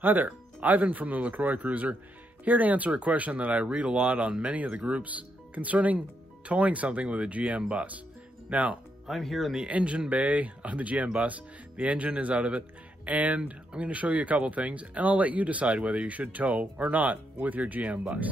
Hi there, Yvan from the LaCroix Cruiser, here to answer a question that I read a lot on many of the groups concerning towing something with a GM bus. Now, I'm here in the engine bay of the GM bus. The engine is out of it, and I'm going to show you a couple things, and I'll let you decide whether you should tow or not with your GM bus.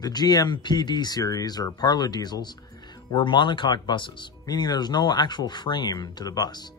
The GM PD series, or Parlor diesels, were monocoque buses, meaning there's no actual frame to the bus.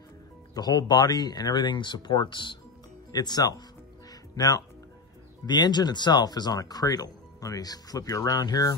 The whole body and everything supports itself. Now, the engine itself is on a cradle. Let me flip you around here.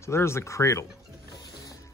So there's the cradle.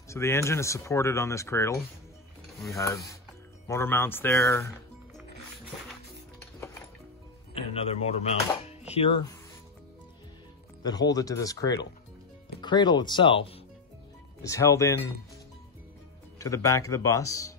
So the engine is supported on this cradle. We have motor mounts there and another motor mount here that hold it to this cradle. The cradle itself is held in to the back of the bus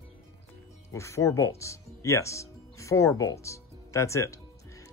with four bolts. Yes, four bolts. That's it.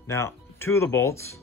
Now, two of the bolts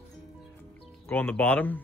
go on the bottom,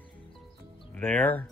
there,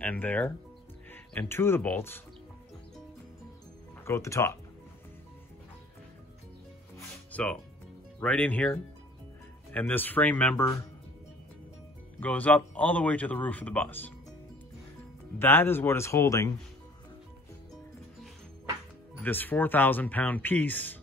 and there. And two of the bolts go at the top. So, right in here, and this frame member goes up all the way to the roof of the bus. That is what is holding this 4,000 pound piece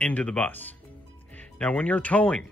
into the bus. Now, when you're towing,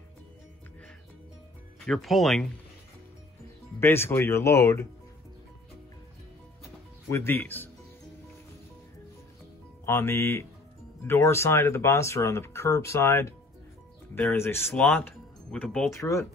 you're pulling basically your load with these. On the door side of the bus or on the curb side, there is a slot with a bolt through it.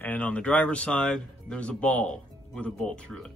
And on the driver's side, there's a ball with a bolt through it.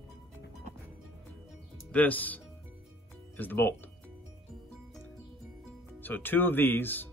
This is the bolt. So two of these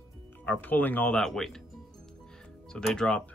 are pulling all that weight. So they drop,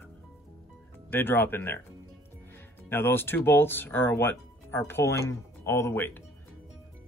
they drop in there. Now those two bolts are what are pulling all the weight,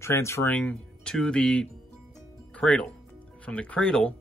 transferring to the cradle. From the cradle,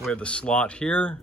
we have the slot here,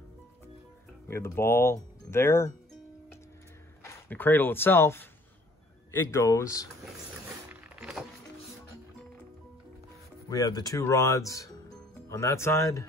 we have the ball there. The cradle itself, it goes. We have the two rods on that side.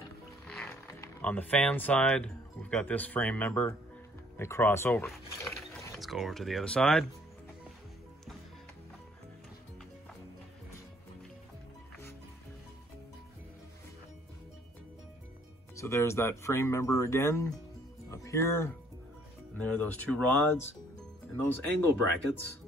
On the fan side, we've got this frame member. They cross over. Let's go over to the other side. So there's that frame member again up here. And there are those two rods. And those angle brackets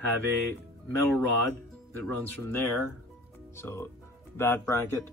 have a metal rod that runs from there. So that bracket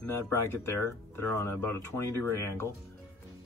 and that bracket there that are on about a 20 degree angle,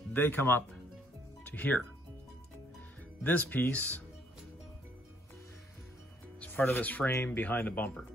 they come up to here. This piece is part of this frame behind the bumper.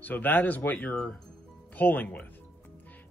So that is what you're pulling with.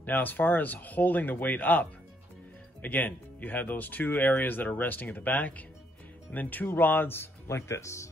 Now, as far as holding the weight up, again, you have those two areas that are resting at the back, and then two rods like this.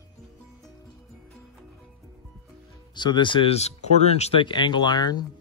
So this is quarter inch thick angle iron,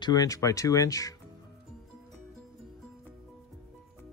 two inch by two inch.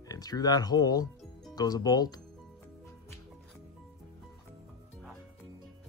And through that hole goes a bolt.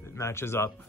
It matches up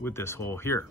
with this hole here.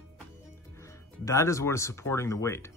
That is what is supporting the weight.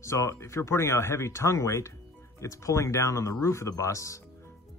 So if you're putting a heavy tongue weight, it's pulling down on the roof of the bus,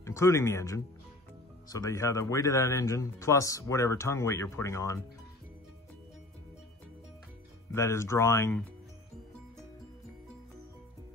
including the engine. So that you have the weight of that engine plus whatever tongue weight you're putting on that is drawing,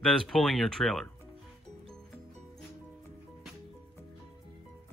that is pulling your trailer.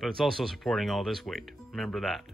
But it's also supporting all this weight. Remember that.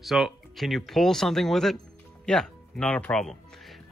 So can you pull something with it? Yeah, not a problem.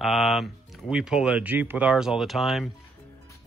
Um, we pull a Jeep with ours all the time.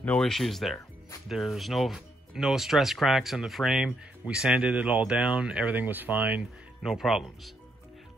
No issues there. There's no no stress cracks in the frame. We sanded it all down. Everything was fine. No problems.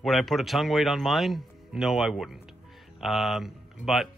Would I put a tongue weight on mine? No, I wouldn't. Um, but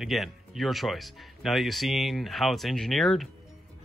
again, your choice. Now that you've seen how it's engineered,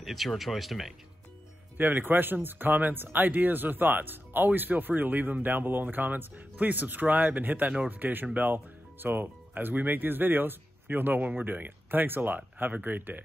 it's your choice to make. If you have any questions, comments, ideas, or thoughts, always feel free to leave them down below in the comments. Please subscribe and hit that notification bell so as we make these videos, you'll know when we're doing it. Thanks a lot. Have a great day.